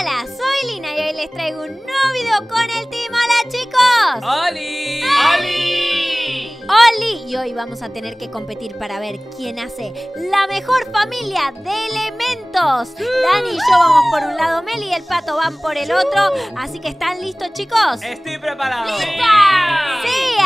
Hola, soy Lina y hoy les traigo un nuevo video con el team. ¡Hola, chicos! ¡Oli! ¡Oli! ¡Oli! Y hoy vamos a tener que competir para ver quién hace la mejor familia de elementos. Dani y yo vamos por un lado, Meli y el pato van por el otro. Así que ¿están listos, chicos? Estoy preparado. Sí,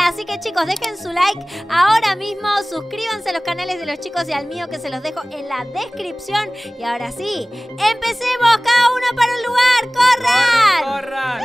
así que chicos, dejen su like ahora mismo, suscríbanse a los canales de los chicos y al mío que se los dejo en la descripción. Y ahora sí, empecemos cada uno para un lugar, ¡corran! ¡Corran!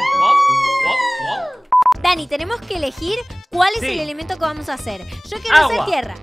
Dani, tenemos que elegir cuál es Sí. el elemento que vamos a hacer. Yo quiero Agua. hacer tierra.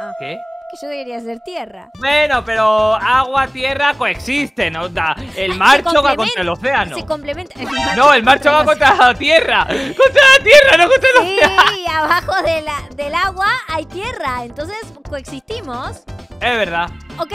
Ah, ¿Qué? Que yo debería hacer tierra. Bueno, pero agua, tierra coexisten. ¿no? Da- El Se mar choca contra el océano. Se complementa. No, el mar choca contra la tierra. Contra la tierra, no contra el océano. Sí, abajo de la- del agua hay tierra, entonces coexistimos. Es verdad. Ok,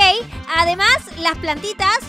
además las plantitas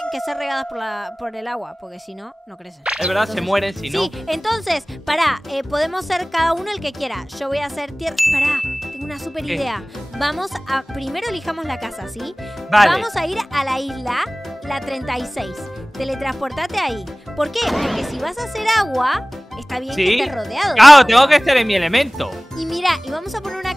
tienen que ser regadas por, la, por el agua, porque si no, no crecen. Es verdad, se Entonces- mueren si no. Sí, entonces, pará, eh, podemos ser cada uno el que quiera. Yo voy a hacer tierra. Pará, tengo una super ¿Qué? idea. Vamos a. Primero elijamos la casa, ¿sí? Vale. Vamos a ir a la isla, la 36. Teletransportate ahí. ¿Por qué? Porque si vas a hacer agua, está bien Sí. que estés rodeado. de Claro, agua. tengo que estar en mi elemento. Y mira, y vamos a poner una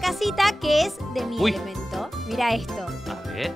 casita que es de mi Uy. elemento. Mira esto. A ver.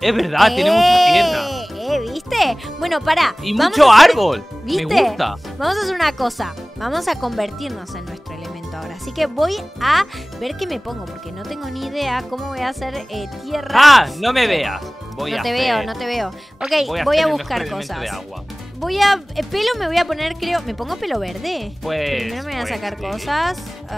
Es verdad, tiene mucha tierra. Eh, eh, ¿viste? Bueno, pará. Y mucho hacer- árbol. ¿Viste? Me gusta. Vamos a hacer una cosa. Vamos a convertirnos en nuestro elemento ahora. Así que voy a ver qué me pongo, porque no tengo ni idea cómo voy a hacer eh, tierra. Ah, no me veas. Voy no a te hacer- veo, no te veo. Ok, voy a, buscar cosas. de agua. Voy a. eh, pelo me voy a poner, creo. ¿Me pongo pelo verde? Pues. Primero me voy a pues, sacar cosas.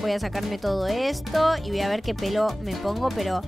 voy a sacarme todo esto. Y voy a ver qué pelo me pongo, pero.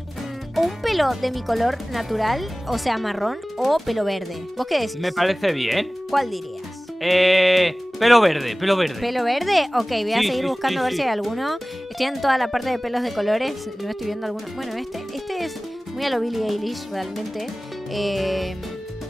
O un pelo de mi color natural, o sea, marrón, o pelo verde. ¿Vos qué decís? Me parece bien. ¿Cuál dirías? Eh. Pelo verde, pelo verde. ¿Pelo verde? Ok, voy a Sí, seguir buscando sí, a ver si hay alguno. Estoy en toda la parte de pelos de colores. No estoy viendo alguno. Bueno, este, este es muy a lo Billie Eilish, realmente. Eh,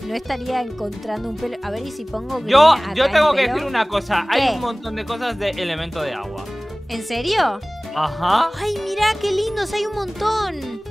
no estaría encontrando un pelo. A ver, y si pongo. Yo, yo en tengo que decir una cosa. ¿Qué? Hay un montón de cosas de elemento de agua. ¿En serio? Ajá. ¡Ay, mira qué lindos! Hay un montón.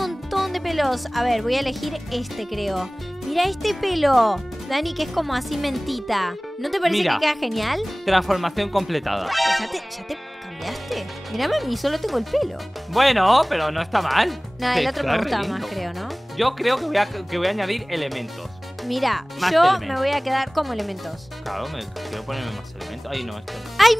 Montón de pelos. A ver, voy a elegir este, creo. Mira este pelo. Dani, que es como así mentita. ¿No te parece Mira. que queda genial? Transformación completada. ¿Ya te, ya te cambiaste? Mira, mami, solo tengo el pelo. Bueno, pero no está mal. No, Te el otro me gustaba más, creo, ¿no? Yo creo que voy a, que voy a añadir elementos. Mira, Más yo elementos. me voy a quedar como elementos. Claro, me quiero ponerme más elementos. Ay, no, esto no. ¡Ay,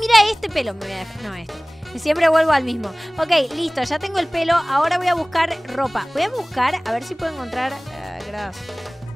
mira este pelo! Me voy a dejar. No, este. Siempre vuelvo al mismo. Ok, listo, ya tengo el pelo. Ahora voy a buscar ropa. Voy a buscar, a ver si puedo encontrar. eh.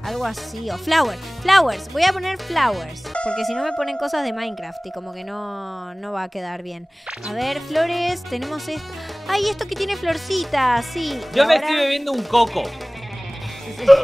Algo así. O flower. Flowers. Voy a poner flowers. Porque si no me ponen cosas de Minecraft y como que no, no va a quedar bien. A ver, flores. Tenemos esto. ¡Ay, esto que tiene florcitas! Sí. Yo me estoy bebiendo un coco. Sí.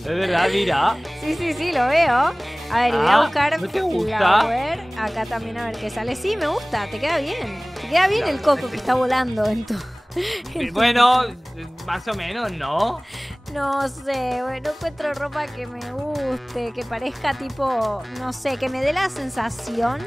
Es verdad, mira. Sí, sí, sí, lo veo. A ver, voy a Ah, buscar ¿no te gusta? flower. Acá también a ver qué sale. Sí, me gusta, te queda bien. Queda bien el coco que está volando en tu. en tu- Bueno, más o menos, ¿no? No sé, bueno, no encuentro ropa que me guste, que parezca tipo, no sé, que me dé la sensación,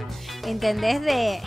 ¿entendés? De,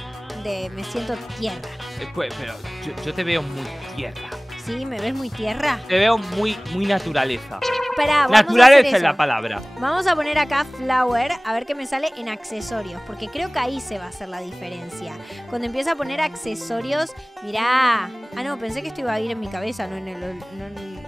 de me siento tierra. Eh, Pues, pero yo, yo te veo muy tierra. ¿Sí? ¿Me ves muy tierra? Te veo muy, muy naturaleza. Naturaleza es la palabra. Vamos a poner acá flower, a ver qué me sale en accesorios, porque creo que ahí se va a hacer la diferencia. Cuando empieza a poner accesorios, mirá. Ah, no, pensé que esto iba a ir en mi cabeza, no en el, no en el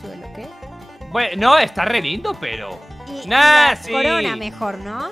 suelo, ¿qué? Bueno, no, está re lindo, pero. Y, la sí. corona mejor, ¿no?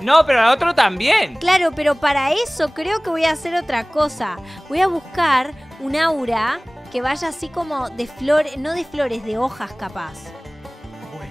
No, pero el otro también. Claro, pero para eso creo que voy a hacer otra cosa. Voy a buscar un aura que vaya así como de flores, no de flores, de hojas capaz.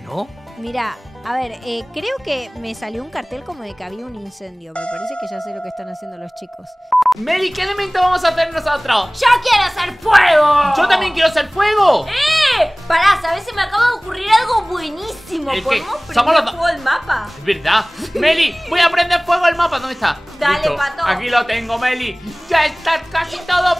Bueno. Mira, a ver, eh, creo que me salió un cartel como de que había un incendio. Me parece que ya sé lo que están haciendo los chicos. Meli, ¿qué elemento vamos a hacer nosotros? ¡Yo quiero hacer fuego! Yo también quiero hacer fuego. ¡Eh! Pará, ¿sabes? Se me acaba de ocurrir algo buenísimo. ¿El qué? ¿Podemos Somos prender los dos. fuego el mapa? Es verdad. Meli, voy a prender fuego al mapa. ¿Dónde está? Dale, Listo. pato. Aquí lo tengo, Meli. Ya está casi todo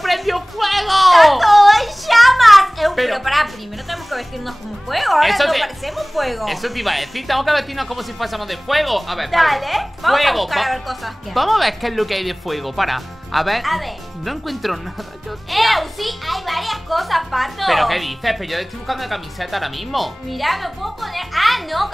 prendió ¡Está fuego. todo en llamas! Eh, pero, Pero- pará, primero tenemos que vestirnos como fuego. Ahora Eso no te- parecemos fuego. Eso te iba a decir. Tengo que vestirnos como si fuésemos de fuego. A ver, Dale, para. vamos Fuego, a buscar a ver cosas que hay. Vamos a ver qué es lo que hay de fuego. Para. A ver. A ver. No encuentro nada. Yo- ¡Eh! Sí, hay varias cosas, pato. ¿Pero qué dices? Pero yo estoy buscando camiseta ahora mismo. Mirá, me puedo poner. Ah, no,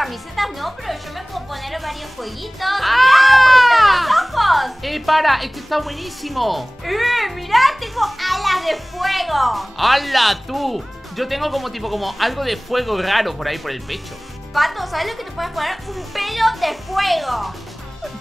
fueguitos. ¡Ah! ¡Mirá, fueguitos en los ojos! ¡Eh, para! ¡Este está buenísimo! ¡Eh, mirá! Tengo alas de fuego. ¡Hala, tú! Yo tengo como tipo como algo de fuego raro por ahí por el pecho. Pato, ¿sabes lo que te puedes poner? Un pelo de fuego.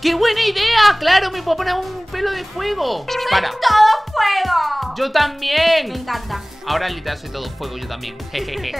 ¡Qué buena idea! ¡Claro, me puedo poner un pelo de fuego! Para. ¡Todo fuego! ¡Yo Me también! encanta. Ahora literal soy todo fuego yo también. Jejeje.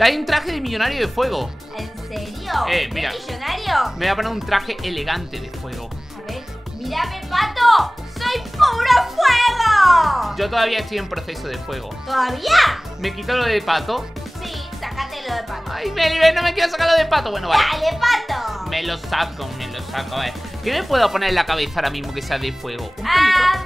Hay un traje de millonario de fuego. ¿En serio? Eh, mira. ¿De millonario? Me voy a poner un traje elegante de fuego. A ver, mírame, Pato. ¡Soy puro fuego! Yo todavía estoy en proceso de fuego. ¿Todavía? ¿Me quito lo de pato? Sí, sácatelo de Pato. Ay, Meli, no me quiero sacar lo de pato. Bueno, vale. ¡Dale, Pato! Me lo saco, me lo saco. A ver. ¿Qué me puedo poner en la cabeza ahora mismo que sea de fuego? Ah,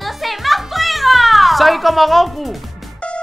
no sé, ¡más fuego! ¡Soy como Goku!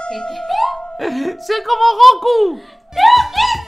¿Qué, qué? ¡Soy como Goku! ¿Pero qué es?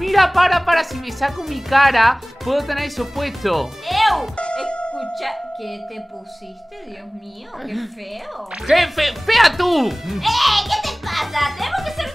Mira, para, para, si me saco mi cara, puedo tener eso puesto. ¡Ew! Escucha, ¿qué te pusiste? Dios mío, qué feo. ¡Jefe! ¡Fea tú! ¡Eh! ¿Qué te pasa? Tenemos que ser.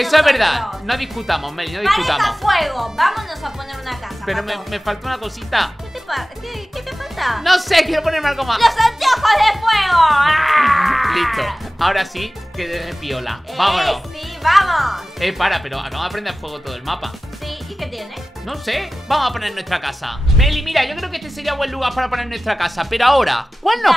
Eso es verdad. No discutamos, Meli, no discutamos. fuego. Vámonos a poner una casa. Pero me, me falta una cosita. ¿Qué te? ¿Qué, qué te falta? No sé, quiero ponerme algo más. ¡Los anteojos de fuego! ¡Ah! Listo. Ahora sí, que de piola. Eh, Vámonos. sí, vamos. Eh, para, pero acabamos de prender fuego todo el mapa. Sí, ¿y qué tiene? No sé, vamos a poner nuestra casa. Meli, mira, yo creo que este sería buen lugar para poner nuestra casa. Pero ahora, ¿cuál nos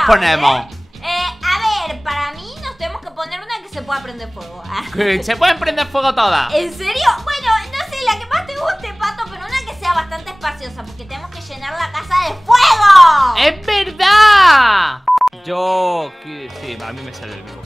ponemos? ¿eh? Eh, a ver, para mí tenemos que poner una que se pueda prender fuego. Se pueden prender fuego todas. ¿En serio? Bueno, no sé, la que más te guste, Pato, pero una que sea bastante espaciosa, porque tenemos que llenar la casa de fuego. ¡Es verdad! Yo. Sí, a mí me sale el mismo.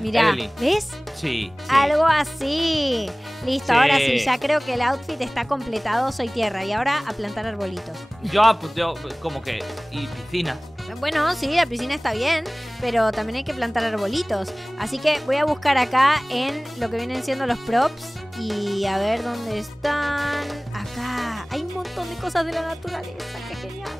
Mirá. ¿ves? Sí, sí. Algo así. Listo, Sí. ahora sí, ya creo que el outfit está completado. Soy tierra. Y ahora a plantar arbolitos. Yo, ah, pues, yo, como que. Y piscina. Bueno, sí, la piscina está bien, pero también hay que plantar arbolitos. Así que voy a buscar acá en lo que vienen siendo los props y a ver dónde están. Acá. Hay un montón de cosas de la naturaleza. Qué genial.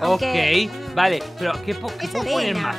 Aunque, ok, vale. Pero, ¿qué, po- qué puedo poner más?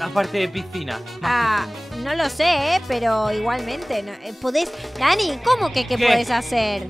Aparte de piscina. Ah, no lo sé, ¿eh? pero igualmente. No, eh, podés. Dani, ¿cómo que qué ¿Qué? podés hacer?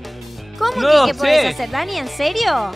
¿Cómo No que qué podés hacer? Dani, ¿en serio?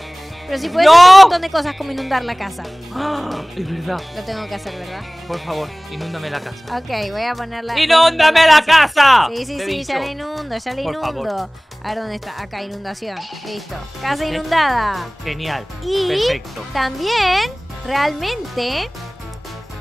Pero si ¡No! hacer un montón de cosas como inundar la casa. ¡Ah! Es verdad. Lo tengo que hacer, ¿verdad? Por favor, inúndame la casa. Ok, voy a ponerla. ¡Inúndame la casa! Sí, sí, Te sí, ya la inundo, ya la Por inundo. favor. A ver dónde está. Acá, inundación. Listo. Casa inundada. Genial. Y Perfecto. también, realmente,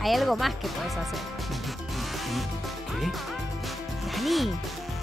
hay algo más que puedes hacer. ¿Qué? Dani,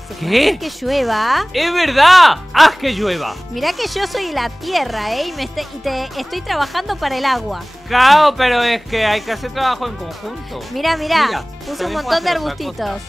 se ¿Qué? puede hacer que llueva. ¡Es verdad! ¡Haz que llueva! Mirá que yo soy la tierra, ¿eh? Y, me y te estoy trabajando para el agua. Claro, pero es que hay que hacer trabajo en conjunto. Mirá, mirá. Mira, puse un montón de arbustitos.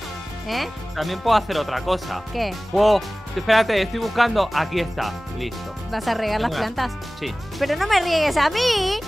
¿Eh? También puedo hacer otra cosa. ¿Qué? Puedo... Espérate, estoy buscando... Aquí está. Listo. ¿Vas a regar las plantas? Sí. Pero no me riegues a mí.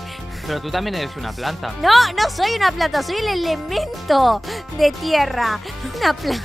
Pero tú también eres una planta. No, no soy una planta, soy el elemento de tierra. Una planta.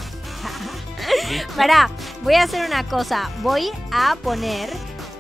¿Listo? Pará, voy a hacer una cosa. Voy a poner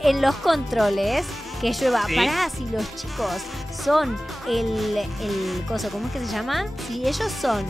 en los controles que llueva. Sí. Pará, si los chicos son el, el coso, ¿cómo es que se llama? Si ellos son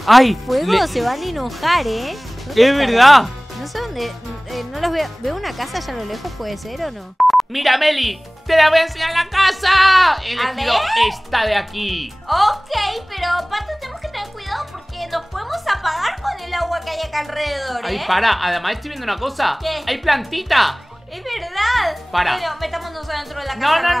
¡Ay! fuego, le- se van a enojar, ¿eh? ¿Dónde ¡Es verdad! No sé dónde, eh, no los veo. ¿Veo una casa allá a lo lejos? ¿Puede ser o no? Mira, Meli, te la voy a enseñar la casa. He elegido esta de aquí. Ok, pero Pato, tenemos que tener cuidado porque nos podemos apagar con el agua que hay acá alrededor, Ay, ¿eh? para, además estoy viendo una cosa. ¿Qué? Hay plantita. Es verdad. Para. Bueno, metámonos adentro de la casa. No, no, no,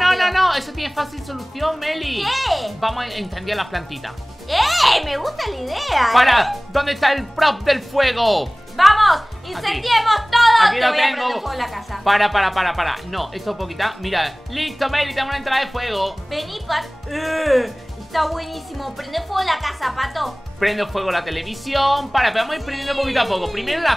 rápido. no, no. Eso tiene fácil solución, Meli. ¿Qué? Vamos a incendiar las plantitas. ¡Eh! Me gusta la idea. ¿eh? Para, ¿dónde está el prop del fuego? Vamos, incendiemos todo. Aquí Te lo voy tengo. prender fuego la casa. Para, para, para, para. No, esto es poquita. Mira, listo, Meli, tenemos una entrada de fuego. Vení, Pat. Eh, está buenísimo. Prende fuego la casa, Pato. Prendo fuego la televisión. Para, pero vamos a ir prendiendo poquito a poco. Primero las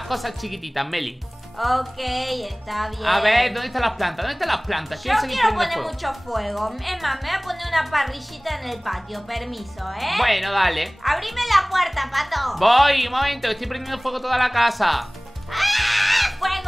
cosas chiquititas, Meli. Ok, está bien. A ver, ¿dónde están las plantas? ¿Dónde están las plantas? Yo quiero poner fuego. mucho fuego. Es más, me voy a poner una parrillita en el patio. Permiso, ¿eh? Bueno, dale. Abrime la puerta, Pato. Voy, un momento, estoy prendiendo fuego toda la casa.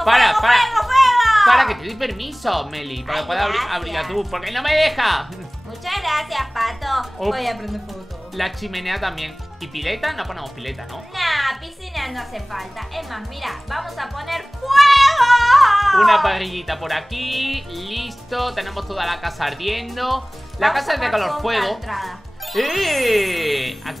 ¡Fuego, Para, fuego, para. fuego, fuego! Para que te doy permiso, Meli, para Ay, que pueda abrir, abrir la tú, porque no me deja. Muchas gracias, Pato. Voy a prender fuego todo. La chimenea también. ¿Y pileta? No ponemos pileta, ¿no? Nah, piscina no hace falta. Es más, mira, vamos a poner fuego. Una parrillita por aquí. Listo. Tenemos toda la casa ardiendo. La Vamos casa es de color fuego. la. ¡Eh! Aquí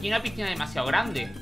hay una piscina demasiado grande.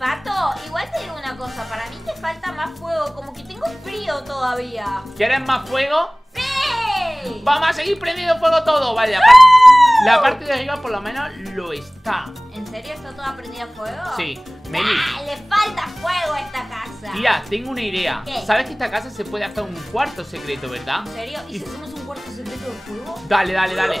Pato, igual te digo una cosa, para mí te falta más fuego, como que tengo frío todavía. ¿Quieres más fuego? ¡Sí! Vamos a seguir prendiendo fuego todo. Vale, la, par- la parte de arriba por lo menos lo está. ¿En serio está toda prendida fuego? Sí. Meli. Ah, le falta fuego a esta casa. Tía, tengo una idea. ¿Qué? ¿Sabes que esta casa se puede hacer un cuarto secreto, verdad? ¿En serio? ¿Y Y- si hacemos un cuarto secreto de fuego? Dale, dale, dale.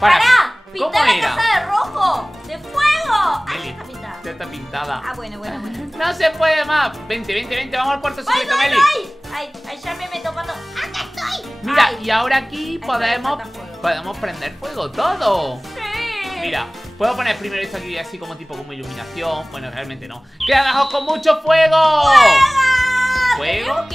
¡Para! ¿Cómo ¡Pintar la era? casa de rojo! ¡De fuego! ¡Ahí Meli, está pintada! ya está pintada. Ah, bueno, bueno, bueno. No se puede más. Vente, vente, vente. Vamos al cuarto ¡Ay, secreto, Meli. ay! ¡Ay, ay, ya me meto pato! ¡Acá estoy! Mira, Ay, y ahora aquí podemos, podemos prender fuego todo. sí. Mira, puedo poner primero esto aquí así como tipo como iluminación. Bueno, realmente no. ¡Queda abajo con mucho fuego! ¡Ah! Fuego, Tenemos que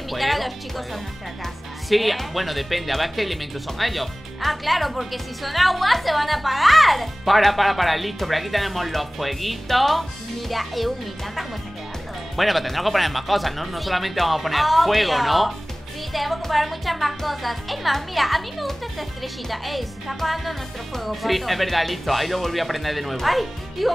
invitar fuego, a los chicos fuego. a nuestra casa. Sí, ¿eh? bueno, depende. A ver qué elementos son ellos. Ah, claro, porque si son agua se van a apagar. Para, para, para, listo. Por aquí tenemos los fueguitos. Mira, EU, me encanta cómo está quedando. eh. Bueno, pero tendremos que poner más cosas, ¿no? No solamente vamos a poner Obvio. fuego, ¿no? Sí, tenemos que poner muchas más cosas. Es más, mira, a mí me gusta esta estrellita. Ey, se está apagando nuestro fuego, Sí, es verdad, listo. Ahí lo volví a prender de nuevo. Ay, digo,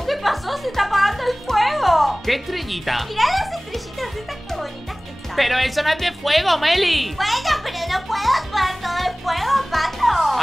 ¿qué pasó? Se está apagando el fuego. ¿Qué estrellita? Mirá las estrellitas estas qué bonitas que están. Pero eso no es de fuego, Meli. Bueno, pero no puedo todo Pato.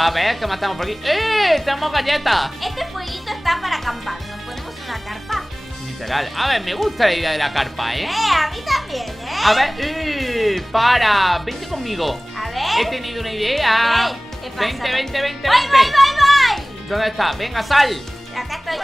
A ver, ¿qué matamos por aquí? ¡Eh! Tenemos galletas. Este fueguito está para acampar. Nos ponemos una carpa. Literal. A ver, me gusta la idea de la carpa, Eh, ¿eh? a mí también, ¿eh? A ver, ¡eh! Para, vente conmigo. A He ver. tenido una idea. ¿Qué? ¿Qué pasa? Vente, vente, vente, ¡Voy, vente. voy, voy, voy! ¿Dónde está? Venga, sal. Acá estoy.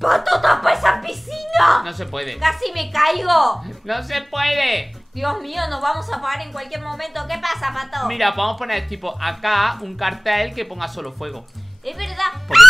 ¡Pato, tapa esa piscina! No se puede. ¡Casi me caigo! No se puede. Dios mío, nos vamos a apagar en cualquier momento. ¿Qué pasa, Pato? Mira, podemos poner tipo acá un cartel que ponga solo fuego. Es verdad. Porque-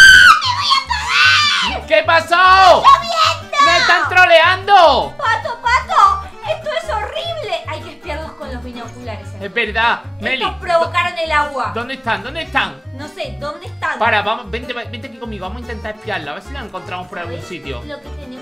¿Qué pasó? ¡Me están troleando! ¡Pato, pato! ¡Esto es horrible! Hay que espiarlos con los binoculares. Es verdad, Meli. Estos provocaron el agua. ¿Dónde están? ¿Dónde están? No sé, ¿dónde están? Para, vamos, vente, vente aquí conmigo, vamos a intentar espiarlo, a ver si lo encontramos por algún sitio. Lo que tenemos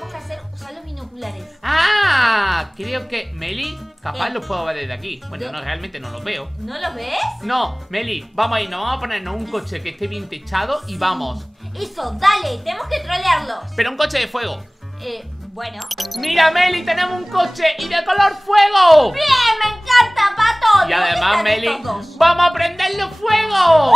¡Ah! Creo que Meli, capaz ¿Qué? los puedo ver desde aquí. Bueno, Yo- no, realmente no los veo. ¿No los ves? No, Meli, vamos a ir, nos vamos a ponernos un coche que esté bien techado y vamos. Eso, dale, tenemos que trolearlos. Pero un coche de fuego. Eh, bueno. ¡Mira, Meli, tenemos un coche y de color fuego! ¡Bien! ¡Me encanta, pato! Y ¿Dónde además, Meli? ¡vamos a prenderle fuego!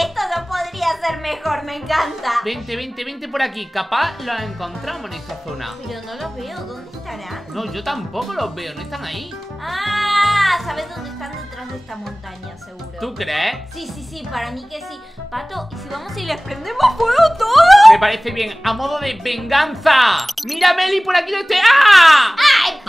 Esto no podría ser mejor, me encanta. Vente, vente, vente por aquí. Capaz los encontramos en esta zona. Pero no los veo, ¿dónde estarán? No, yo tampoco los veo, no están ahí. Ah, ¿sabes dónde están detrás de esta montaña, seguro? ¿Tú crees? Sí, sí, sí, para mí que sí. Pato, ¿y si vamos y les prendemos fuego todo? Me parece bien, a modo de venganza. Mira, Meli, por aquí lo estoy. ¡Ah! ¡Ay,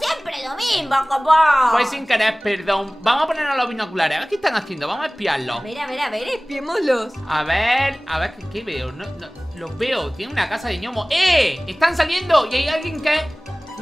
Siempre lo mismo, como. Fue sin querer, perdón. Vamos a ponernos los binoculares. A ver qué están haciendo. Vamos a espiarlos. A ver, a ver, a ver, espiémoslos. A ver, a ver, ¿qué, qué veo? No, no, los veo. Tiene una casa de ñomo. ¡Eh! Están saliendo y hay alguien que.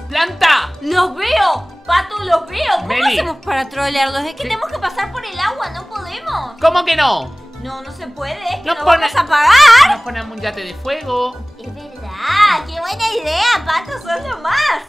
¡Planta! ¡Los veo! Pato, los veo. ¿Cómo Meli. hacemos para trolearlos? Es que ¿Qué? tenemos que pasar por el agua, no podemos. ¿Cómo que no? No, no se puede, es que Nos no pone- vamos a pagar. Nos ponemos un yate de fuego. Es verdad, qué buena idea, Pato, son lo más.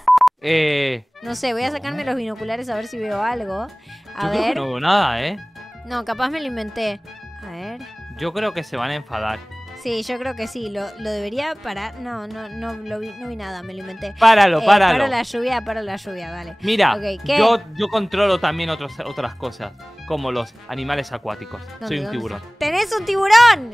Eh. No sé, voy a sacarme los binoculares a ver si veo algo. A Yo creo que ver. no veo nada, ¿eh? No, capaz me lo inventé. A ver. Yo creo que se van a enfadar. Sí, yo creo que sí. Lo, lo debería parar. No, no, no, lo vi, no vi nada, me lo inventé. Páralo, Eh, páralo. Paro la lluvia, paro la lluvia, dale. Mira, yo, yo controlo también otros, otras cosas, como los animales acuáticos. ¿Dónde, Soy un tiburón. está? ¡Tenés un tiburón!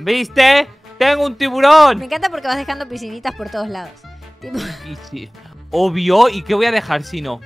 ¿Viste? ¡Tengo un Me tiburón! encanta porque vas dejando piscinitas por todos lados. Tipo, Y sí, obvio, ¿y qué voy a dejar si no?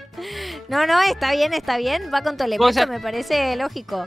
no, no, está bien, está bien. Va con tu elemento, Cosa- me parece lógico.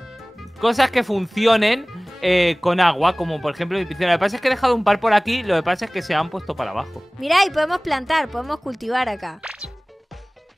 Cosas que funcionen eh, con agua, como por ejemplo mi piscina. Lo que pasa es que he dejado un par por aquí, lo que pasa es que se han puesto para abajo. Mirá, y podemos plantar, podemos cultivar acá.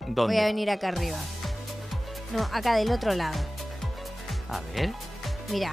Voy a ¿Dónde? venir acá arriba. No, acá del otro lado. A ver. Mirá,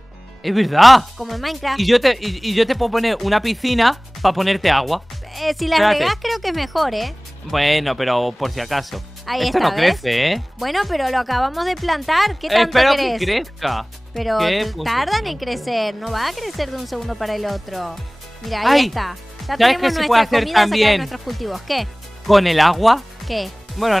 Es verdad. como en Minecraft. Y yo te, y, y yo te puedo poner una piscina para ponerte agua. Eh, si las Espérate. regás creo que es mejor, ¿eh? Bueno, pero por si acaso. Ahí Esto está, no ¿ves? crece, ¿eh? Bueno, pero lo acabamos de plantar. ¿Qué tanto Espero que crezca. Pero ¿Qué? t- tardan en crecer, no va a crecer de un segundo para el otro. Mira, ahí Ay, está. Ya ¿sabes tenemos qué se nuestra puede hacer comida, también? nuestros cultivos. ¿Qué? Con el agua, ¿Qué? Bueno,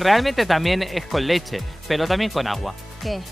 realmente también es con leche, pero también con agua. ¿Qué? Eh,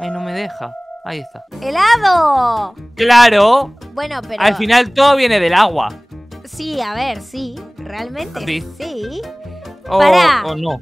ay, no me deja. Ahí está. ¡Helado! Claro, Bueno, pero. al final todo viene del agua. Sí, a ver, sí. Realmente Sí. sí. O, Pará. o no.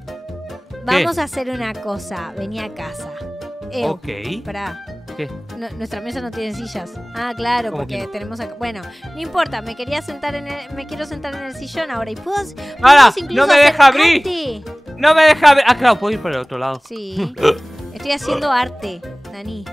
Vamos a hacer una cosa. Vení a casa. Eh, Ok. Pará. ¿Qué? No- nuestra mesa no tiene sillas. Ah, claro, ¿Cómo porque no? tenemos acá. Bueno, no importa, me quería sentar en el, me quiero sentar en el sillón ahora y puedo. Incluso ¡No me deja abrir! arte. No me deja ver. Ah, claro, puedo ir por el otro lado. Sí. Estoy haciendo arte, Dani.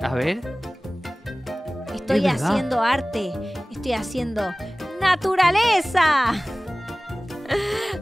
A ver. Estoy haciendo arte. Estoy haciendo naturaleza.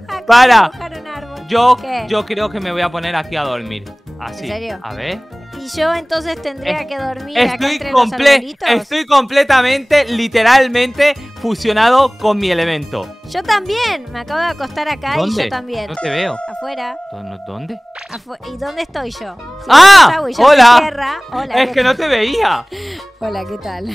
Acá Para. dibujar un árbol. Yo, ¿Qué? yo creo que me voy a poner aquí a dormir. Así. ¿En serio? A ver. Y yo entonces tendría Es- que dormir acá Estoy, entre los comple arbolitos. estoy completamente, literalmente fusionado con mi elemento. Yo también. Me acabo de acostar acá y ¿Dónde? yo también. No te veo. Afuera. ¿Dó- ¿Dónde? afu- ¿Y dónde estoy yo? Si ¡Ah! yo ¡Hola! tierra. Hola. es ¿qué que no te veía. Hola, ¿qué tal?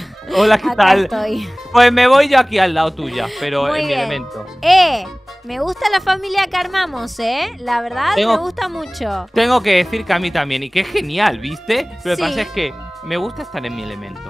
Hola, ¿qué Acá tal? estoy. Pues me voy yo aquí al lado tuya, pero Muy en mi elemento. Eh, me gusta la familia que armamos, ¿eh? La verdad, Tengo- me gusta mucho. Tengo que decir que a mí también, y que es genial, ¿viste? Pero Sí. lo que pasa es que me gusta estar en mi elemento.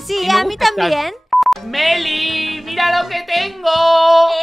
Sí, a mí estar- también. Meli, mira lo que tengo.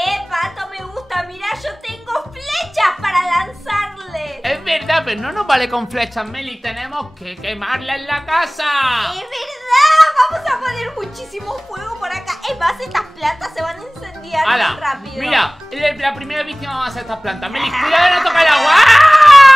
Eh, pato, me gusta. Mira, yo tengo flechas para lanzarle. Es verdad, pero no nos vale con flechas, Meli. Tenemos que quemarla en la casa. Es verdad, vamos a poner muchísimo fuego por acá. Es más, estas plantas se van a incendiar muy rápido. Mira, la, la primera víctima va a ser estas plantas. Meli, cuidado de no tocar el agua.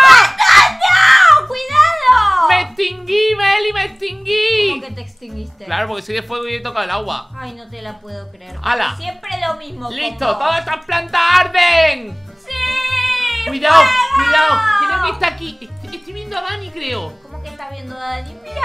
¡No! ¡Cuidado! ¡Me extinguí, Meli! ¡Me extinguí! ¿Cómo que te extinguiste? Claro, porque soy de fuego y he tocado el agua. Ay, no te la puedo creer. ¡Hala! Siempre lo mismo. ¡Listo! ¡Todas estas plantas arden! ¡Sí! ¡Cuidado! ¡Fuego! ¡Cuidado! Creo que está aquí. Estoy, estoy viendo a Dani, creo. ¿Cómo que está viendo a Dani? ¡Mira!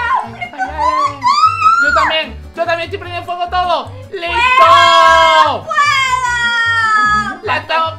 Yo también. Yo también estoy prendiendo fuego todo. ¡Listo! ¡Fuego! La estamos...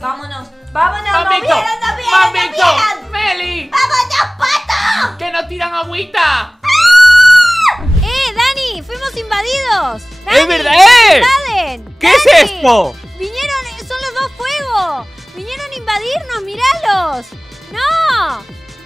Vámonos, vámonos, ¡Me han no visto! vieran, no ¡Me vieran, han no visto! vieran. ¡Meli! ¡Vámonos, pato! ¡Que nos tiran agüita! ¡Eh, Dani! ¡Fuimos invadidos! ¡Dani! ¡Es verdad! ¡Eh! ¿Qué es ¡Dani! esto? ¡Vinieron! ¡Son los dos fuegos! ¡Vinieron a invadirnos! ¡Míralos! ¡No!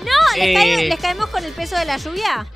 ¡No! ¿Les, Eh. les caemos con el peso de la lluvia?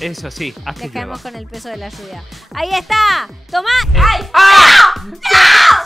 Eso sí, así Les caemos con el peso de la lluvia. ¡Ahí está! ¡Tomá! ¡Ay! ¡Ah!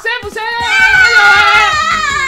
¡Se, se,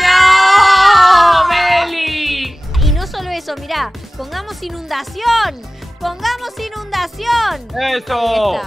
¡No! ¡Meli! Y no solo eso, mirá, pongamos inundación. Pongamos inundación. ¡Eso!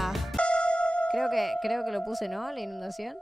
Creo que, creo que lo puse, ¿no? La inundación.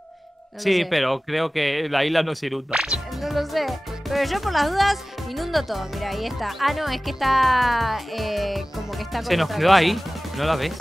No Sí, pero creo que la isla no se inunda. No lo sé. Pero yo por las dudas inundo todo. Mira, ahí está. Ah, no, es que está eh, como que está con Se nos quedó cosa. ahí, ¿no la ves?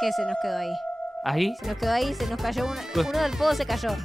¿Qué se nos quedó ahí? Ahí, Se nos quedó ahí, se nos cayó uno, Pues- uno del fuego se cayó.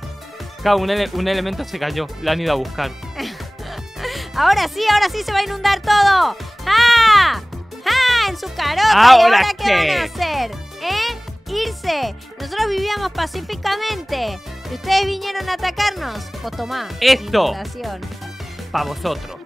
claro, un, ele- un elemento se cayó, la han ido a buscar. Ahora sí, ahora sí se va a inundar todo. ¡Ah! ¡Ah! En su carota. ¿Y ¿Ahora ahora qué van a hacer? ¿Eh? Irse. Nosotros vivíamos pacíficamente. Y ustedes vinieron a atacarnos. Pues tomá. Esto. Para vosotros.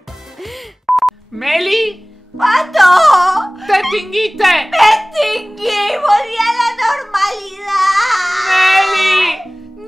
¡Meli! ¡Pato! ¡Te extinguiste! ¡Me extinguí! ¡Volví a la normalidad! ¡Meli!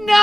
¡No!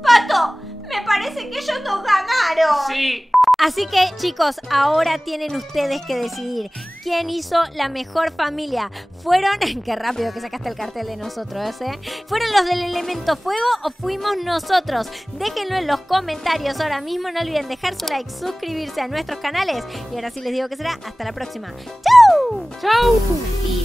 ¡Pato! Me parece que ellos nos ganaron. Sí. Así que chicos, ahora tienen ustedes que decidir quién hizo la mejor familia. ¿Fueron, qué rápido que sacaste el cartel de nosotros, eh? ¿Fueron los del elemento fuego o fuimos nosotros? Déjenlo en los comentarios ahora mismo. No olviden dejar su like, suscribirse a nuestros canales. Y ahora sí les digo que será hasta la próxima. ¡Chau! ¡Chao! y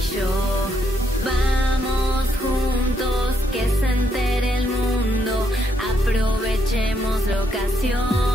yo. Vamos juntos, que se entere el mundo. Aprovechemos la ocasión.